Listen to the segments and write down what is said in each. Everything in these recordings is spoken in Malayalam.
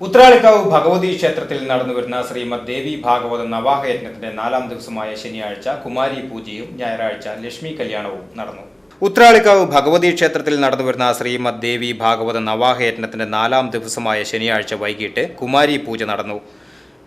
ഉത്രാളിക്കാവ് ഭഗവതി ക്ഷേത്രത്തിൽ നടന്നുവരുന്ന ശ്രീമദ് ദേവി ഭാഗവത നവാഹ യജ്ഞത്തിന്റെ നാലാം ദിവസമായ ശനിയാഴ്ച കുമാരി പൂജയും ഞായറാഴ്ച ലക്ഷ്മി കല്യാണവും നടന്നു. ഉത്രാളിക്കാവ് ഭഗവതി ക്ഷേത്രത്തിൽ നടന്നുവരുന്ന ശ്രീമദ് ദേവി ഭാഗവത നവാഹ യജ്ഞത്തിന്റെ നാലാം ദിവസമായ ശനിയാഴ്ച വൈകിട്ട് കുമാരി പൂജ നടന്നു.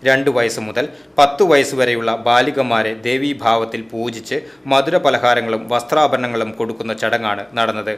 രണ്ടു വയസ്സ് മുതൽ പത്തു വയസ്സ് വരെയുള്ള ബാലികമാരെ ദേവീഭാവത്തിൽ പൂജിച്ച് മധുര പലഹാരങ്ങളും വസ്ത്രാഭരണങ്ങളും കൊടുക്കുന്ന ചടങ്ങാണ് നടന്നത്.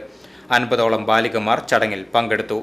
അൻപതോളം ബാലികമാർ ചടങ്ങിൽ പങ്കെടുത്തു.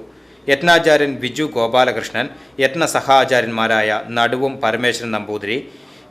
യത്നാചാര്യൻ വിജു ഗോപാലകൃഷ്ണൻ യത്ന സഹാചാര്യന്മാരായ നടുവും പരമേശ്വരൻ നമ്പൂതിരി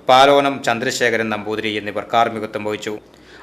പാലോനം ചന്ദ്രശേഖരൻ നമ്പൂതിരി എന്നിവർ കാർമ്മികത്വം വഹിച്ചു.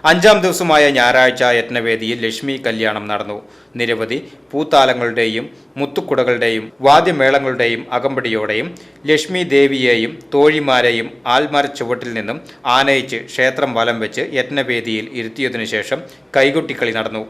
അഞ്ചാം ദിവസമായ ഞായറാഴ്ച യത്നവേദിയിൽ ലക്ഷ്മി കല്യാണം നടന്നു. നിരവധി പൂത്താലങ്ങളുടെയും മുത്തുക്കുടകളുടെയും വാദ്യമേളങ്ങളുടെയും അകമ്പടിയോടെയും ലക്ഷ്മി ദേവിയെയും തോഴിമാരെയും ആൽമര ചുവട്ടിൽ നിന്നും ആനയിച്ച് ക്ഷേത്രം വലം വെച്ച് യത്നവേദിയിൽ ഇരുത്തിയതിനു ശേഷം കൈകൊട്ടിക്കളി നടന്നു.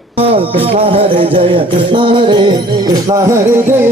കൃഷ്ണ ജയ കൃഷ്ണ ജയ ജയ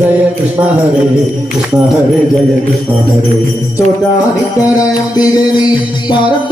ജയ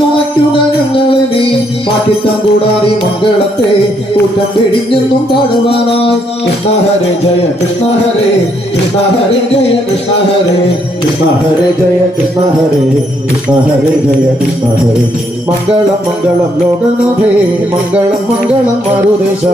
തുളയ്ക്കുക ഞങ്ങളെ കൂടാതെ മംഗളത്തെ കൂറ്റം പിടിഞ്ഞെന്നും പാടുവാനായി കൃഷ്ണ ഹരേ ജയ കൃഷ്ണ ഹരേ ജയ കൃഷ്ണ ഹരേ ജയ കൃഷ്ണ ഹരേ ജയ കൃഷ്ണ ഹരേ മംഗളം മംഗളം ലോകനാഥേ മംഗളം മംഗളം മാരുദേശ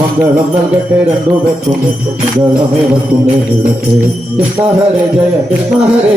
മംഗളം നൽകട്ടെ രണ്ടു പേർക്കും മംഗളമേ വക്കും നേരിടട്ടെ. കൃഷ്ണ ഹരേ ജയ കൃഷ്ണ ഹരേ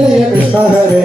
ജയ കൃഷ്ണ ഹരേ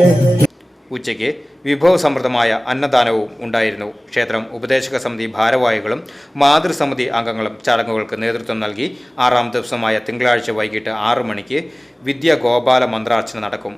ഉച്ചയ്ക്ക് വിഭവസമൃദ്ധമായ അന്നദാനവും ഉണ്ടായിരുന്നു. ക്ഷേത്രം ഉപദേശക സമിതി ഭാരവാഹികളും മാതൃസമിതി അംഗങ്ങളും ചടങ്ങുകൾക്ക് നേതൃത്വം നൽകി ആറാം ദിവസമായ തിങ്കളാഴ്ച വൈകിട്ട് ആറു മണിക്ക് വിദ്യാഗോപാല മന്ത്രാർച്ചന നടക്കും.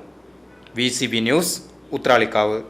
V news Uthralikkavu.